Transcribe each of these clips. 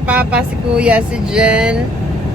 si Papa, si Kuya, si Jen.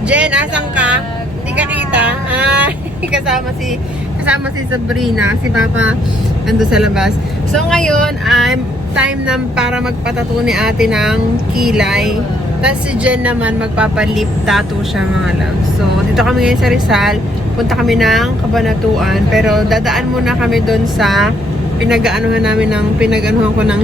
Jen, asan ka? Hindi ka kita? Ah, kasama si kasama si Sabrina, si Papa ando sa labas. So ngayon, I'm time na para magpatato ni ate ng kilay. Tapos si Jen naman magpapalip tattoo siya mga love. So dito kami ngayon sa Rizal. Punta kami ng Kabanatuan. Pero dadaan muna kami doon sa pinag-aanuhan namin ng pinag-anuhan ko ng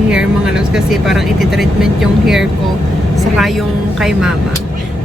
hair mga loves kasi parang iti-treatment yung hair ko saka yung kay mama.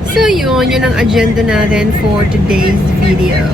So yun, yun ang agenda natin for today's video.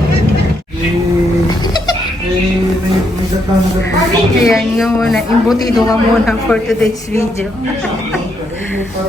Ayan nga muna, imbutido ka muna for today's video.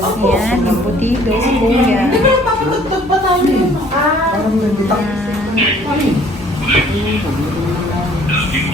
Ayan, imbutido kuya.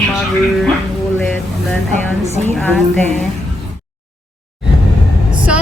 Mother bullet. Then, ayan si ate.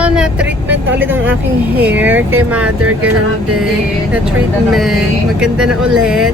Na-treatment na ulit ang aking hair kay mother. Din. Na-treatment. Maganda na ulit.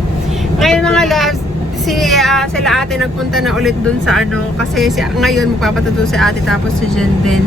Ngayon mga loves, si ah, sila ate nagpunta na ulit dun sa ano. Kasi si, ngayon magpapatato si ate tapos si Jen din.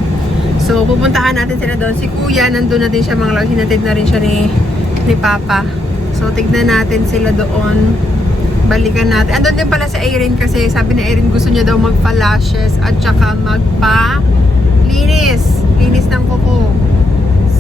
So, pupuntahan natin sila doon. Si kuya, nandun na din siya mga loves. Hinatid na rin siya ni, ni Papa. So, tignan natin sila doon. Balikan natin. Andun din pala si Erin kasi sabi ni Erin gusto niya daw magpa-lashes at saka magpa linis. Linis ng kuko.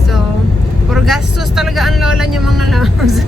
So, puro gastos talaga ang lola niya mga loves.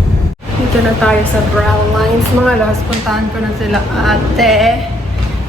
Dito na tayo sa brow lines. Mga loves, puntahan ko na sila ate.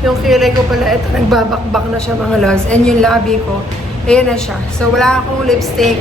Yung kilay ko pala, ito, nagbabakbak na siya mga loves. And yung labi ko, ayan na siya. So, wala akong lipstick.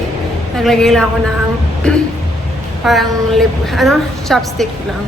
Naglagay lang ako ng parang lip, ano, chopstick lang.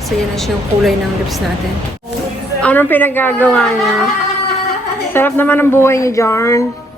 So, yan na siya yung kulay ng lips natin. Anong pinagagawa niya? Sarap naman ang buhay niyo, Jarn.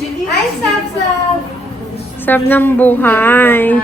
Ay, sab, sab! Sarap ng buhay.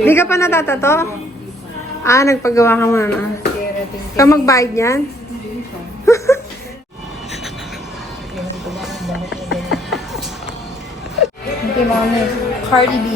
Di ka pa natatato? Ah, nagpagawa ka muna na. Ka magbayad yan? Okay, mami. Cardi B.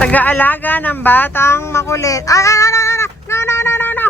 Taga-alaga ng batang makulit. Ay, ay, ay, ay, ay, no, no, no, no, no.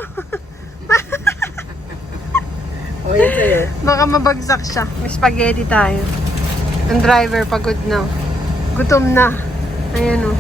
O, yan sa'yo. Baka mabagsak siya. May spaghetti tayo. Ang driver pagod na. Gutom na. Ayan o.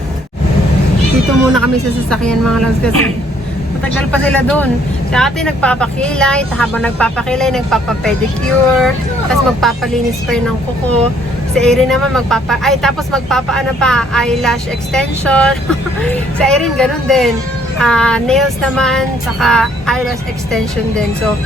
Dito muna kami sa sasakyan mga loves kasi matagal pa sila doon. Si ate nagpapakilay, habang nagpapakilay, nagpapapedicure, tapos magpapalinis pa yun ng kuko. Si Erin naman magpapa... Ay, tapos magpapaano pa, eyelash extension. si Erin ganun din. Ah, nails naman, saka eyelash extension din. So,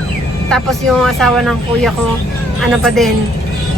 tapos yung asawa ng kuya ko, ano pa din,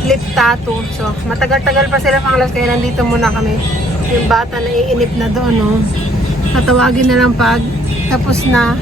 lip tattoo. So, matagal-tagal pa sila loves, kaya nandito muna kami. Yung bata na iinip na doon, no? Tatawagin na lang pag tapos na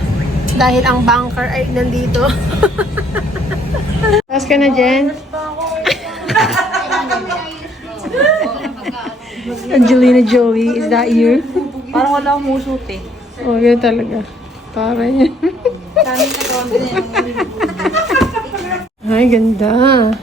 dahil ang banker ay nandito. Tapos ka na, Jen? Angelina Jolie, is that you? Parang wala akong musot eh. Oh, yun talaga. Para yan. Ay, ganda.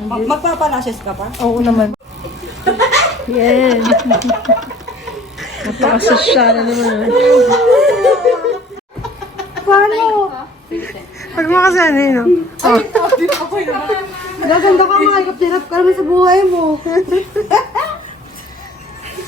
Mag- Magpapalashes ka pa? Oo naman. Yan. Napakasosyal na naman. Paano? Pag mo kasi ano yun, oh. Gaganda ka nga, hirap ka naman sa buhay mo.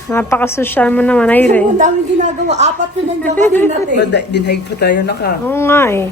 Napakasosyal mo naman, Irene. Ang daming ginagawa, apat yun ang gawin natin. Dinhaig pa tayo naka. Oo nga eh.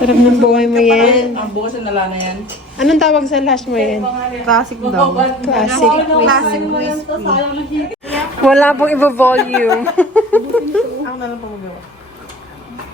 Sarap ng buhay mo yan. Ang bukas na nala na yan. Anong tawag sa lash mo yan? Classic daw. Classic. Classic whiskey. Wala pong iba-volume. Ako na lang pumagawa.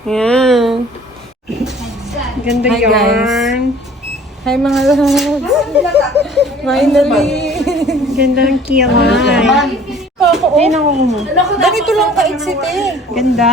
Yan. Ganda Hi, yarn. Hi mga lods. Finally. Ganda ng kilay. Ay, naku mo. Ganito lang kaitsit eh. Ganda.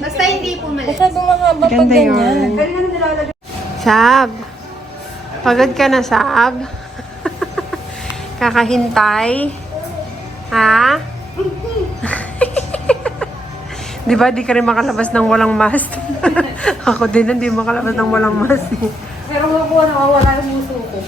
Basta hindi po mali. Masyadong mahaba pag Ganda ganyan. yarn. Sab. Pagod ka na, Sab? Kakahintay? Ha? di ba, di ka rin makalabas ng walang mask? Ako din, hindi makalabas ng walang mask. Pero po, nawawala yung muso ko.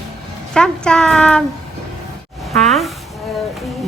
Chab, chab! Ha?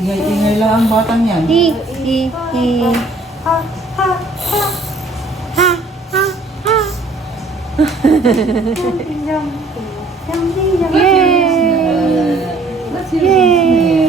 Ingay-ingay lang ang batang yan. Hi, hi, hi. Ha, ha, ha. Yay! Yay!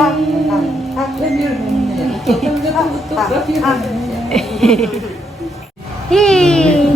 Yay!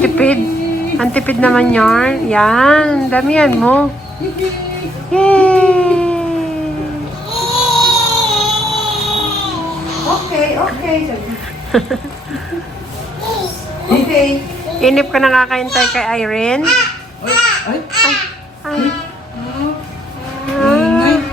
Tipid. Ang tipid naman yarn. Yan. Damihan mo. Okay, okay. okay. Inip ka na nakakaintay kay Irene? Ay, Ay.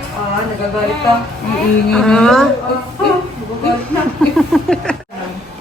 Ah, nagagalit ka. iingay na Ah.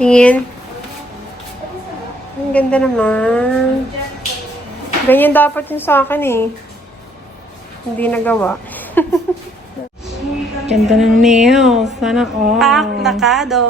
Tingin. Ang ganda naman. Ganyan dapat yung sa akin eh. Hindi nagawa. ganda ng nails. Sana all. Nakado.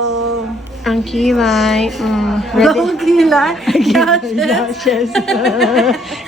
Ang kilay. Mm. Ready? Ang kilay. Lashes.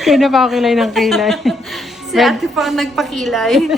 Kaya na pa kilay ng kilay. Si ate pa ang nagpakilay.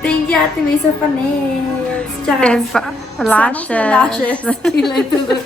Thank you, ate May, sa pa-nails. Tsaka, And pa, lashes. lashes. Kilay tuloy.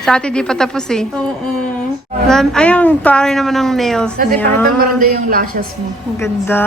Sa ate di pa tapos eh. Oo. Ay, ang pare naman ng nails Dati niya. pakita mo rin daw yung lashes mo. Ang ganda.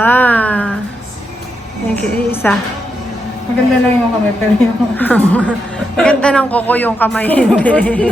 Yung isa. Maganda lang yung kamay, pero yung... Ang ganda ng kuko yung kamay, hindi.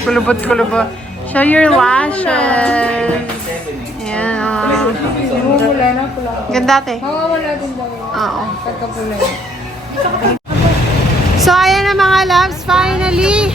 kulubot-kulubot. Show your lashes. Yan. Namumula na pula. Ganda, te. Mawawala din daw Oo. pagkapula. So, ayan na mga loves. Finally,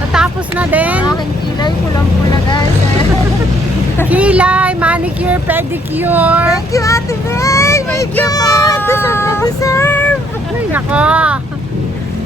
natapos na din. Aking kilay, pulang-pula guys. Kilay, manicure, pedicure. Thank you, ate May! My God! Deserve na deserve! Ay, nako.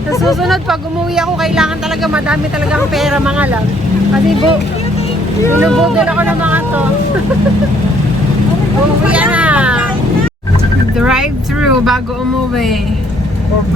Sa susunod, pag umuwi ako, kailangan talaga madami talagang pera mga love. Kasi bu binubudol ako ng mga to. Umuwi na. Drive-thru bago umuwi.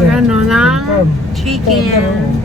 Ano, ng chicken.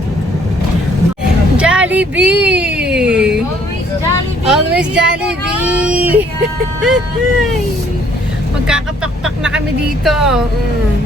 Jollibee! Jollibee! Always Jollibee! Magkakapakpak na kami dito. Mm.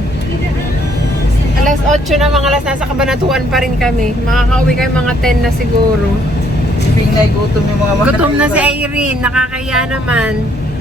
Alas 8 na mga alas nasa kabanatuan pa rin kami. Makakauwi kami mga 10 na siguro. Pingay gutom yung mga Gutom na si Irene. Nakakaya naman.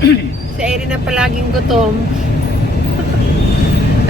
si Irene na palaging gutom.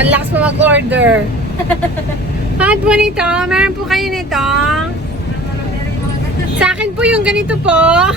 Ang lakas pa mag-order. At po nito, meron po kayo nito. Sa akin po yung ganito po.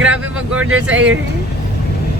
Grabe mag-order sa Irene.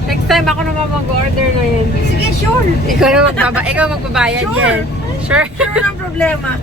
Next time ako naman mag-order ngayon. Sige, sure! Ikaw na magbaba, ikaw magbabayad yan. Sure. Sure ng problema.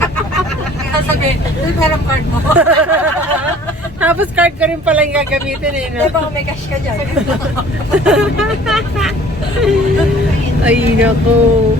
Sabi, doon ng card mo. Tapos card ko rin pala yung gagamitin eh. No? Eh, baka may cash ka dyan. Ay, naku.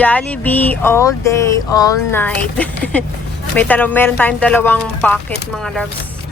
Jollibee all day, all night. May talo, meron tayong dalawang pocket, mga loves.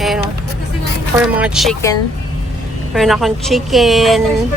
Ayun. For mga chicken. Meron akong chicken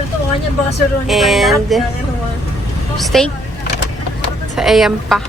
suro and steak. Sa ayan pa.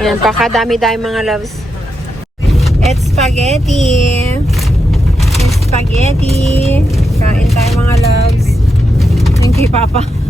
Ayan pa, kadami-dami mga loves. It's spaghetti. It's spaghetti. Kain tayo mga loves. Thank you, Papa.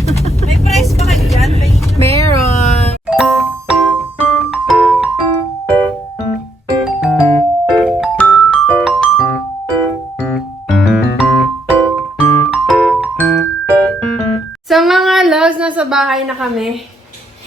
Kami.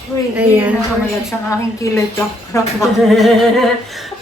Uy, Ayan. nakamayag siyang aking kilay ko.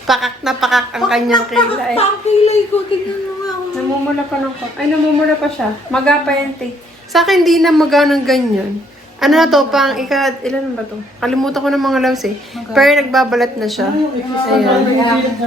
Pakak na pakak ang kanyang kilay. Ang kilay ko, tingnan mo nga ako. Namumula pa ng kap. Ay, namumula pa siya. Magapa yan, te. Sa akin, di na maga ng ganyan. Ano na to, pang ika, ilan ba to? Kalimutan ko ng mga loves eh. Pero nagbabalat na siya. Ayan.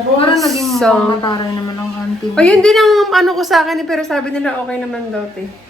Parang naging So, mataray naman ang auntie O yun din ang ano ko sa akin eh, pero sabi nila okay naman daw, te.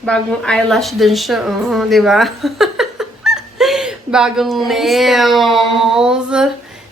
Bagong eyelash din siya, oh, di ba? Bagong nails.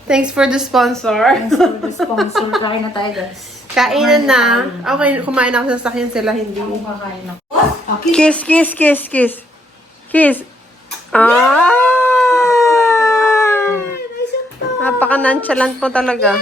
Thanks for the sponsor. for the sponsor. Kain na tayo, guys. Kainan na. Okay, kumain ako sa sakyan sila, hindi. Kakain na. Kiss, kiss, kiss, kiss. Kiss. Ah! Napaka-nonchalant mo talaga.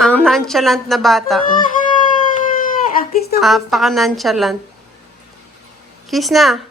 Ang nonchalant na bata. na. Napaka-nonchalant. Kiss na.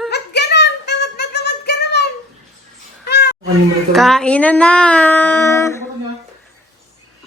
Ba't ganon? Tamad na tamad ka naman. Kain na na!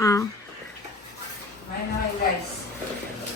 Ah.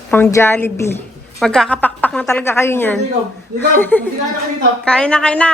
Pang Jollibee. Magkakapakpak na talaga kayo niyan. Kain na, kain na.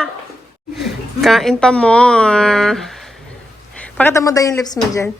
Kain pa more. Pakita mo daw yung lips mo dyan.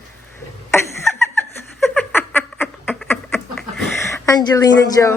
Angelina Jo.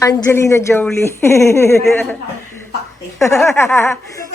Angelina Jolie.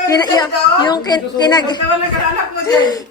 Kina, yung, yung kin, kinag,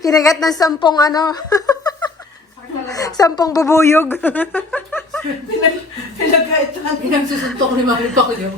kinagat ng sampung ano. sampung bubuyog. Pinagsusuntok ni Mami Pacquiao.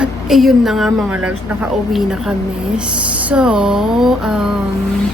At ayun na nga mga loves, nakauwi na kami. So, um,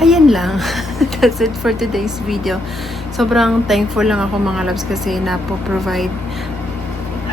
ayan lang. That's it for today's video. Sobrang thankful lang ako mga loves kasi napo-provide.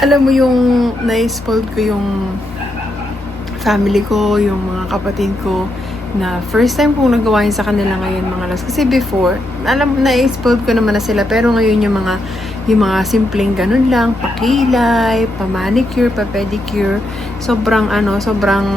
Alam mo yung na-spoiled ko yung family ko, yung mga kapatid ko na first time kong nagawa yun sa kanila ngayon mga loves. Kasi before, alam na-spoiled ko naman na sila pero ngayon yung mga yung mga simpleng ganun lang, pakilay, pamanicure, pa-pedicure, sobrang ano, sobrang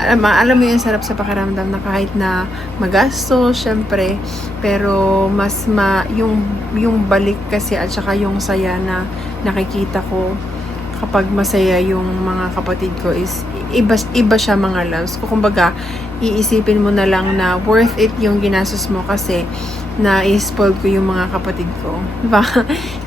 alam, alam mo yung sarap sa pakiramdam na kahit na magasto, syempre, pero mas ma, yung, yung balik kasi at saka yung saya na nakikita ko kapag masaya yung mga kapatid ko is iba, iba siya mga loves. Kumbaga, iisipin mo na lang na worth it yung ginastos mo kasi na spoil ko yung mga kapatid ko. Diba?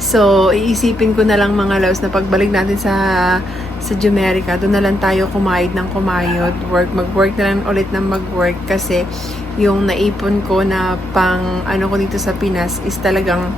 So, iisipin ko na lang mga loves na pagbalik natin sa sa Jumerica, doon na lang tayo kumayod ng kumayod, work, mag-work na lang ulit ng mag-work kasi yung naipon ko na pang ano ko dito sa Pinas is talagang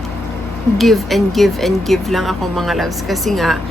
give and give and give lang ako mga loves kasi nga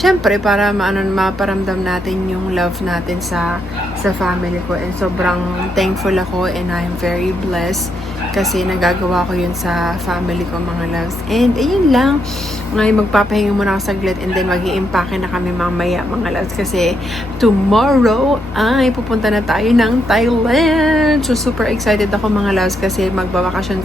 syempre para maano maparamdam natin yung love natin sa sa family ko. And sobrang thankful ako and I'm very blessed kasi nagagawa ko yun sa family ko mga loves. And ayun lang. Ngayon magpapahinga muna ako saglit and then mag iimpake na kami mamaya mga loves. Kasi tomorrow ay pupunta na tayo ng Thailand. So super excited ako mga loves kasi magbabakasyon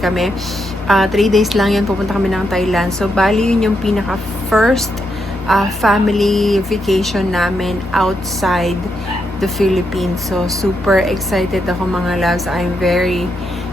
kami. Uh, three days lang yun pupunta kami ng Thailand. So bali yun yung pinaka first uh, family vacation namin outside the Philippines. So, super excited ako mga loves. I'm very,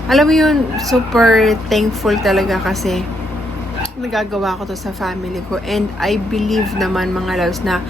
alam mo yun, super thankful talaga kasi nagagawa ko to sa family ko. And I believe naman mga loves na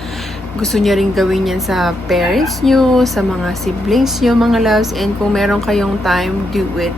gusto nyo rin gawin yan sa parents nyo, sa mga siblings nyo mga loves. And kung meron kayong time, do it.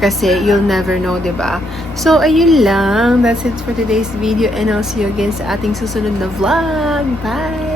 Kasi you'll never know, 'di ba? So, ayun lang. That's it for today's video and I'll see you again sa ating susunod na vlog. Bye!